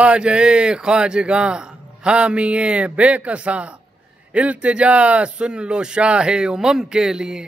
ख्वाजे ख्वाजगा हामिए बेकसा, इल्तिजा सुन लो शाह उमम के लिए।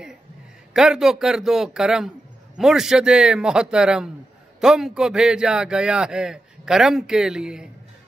कर दो कर दो करम, मुर्शद मोहतरम, तुमको भेजा गया है करम के लिए।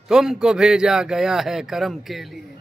तुमको भेजा गया है करम के लिए।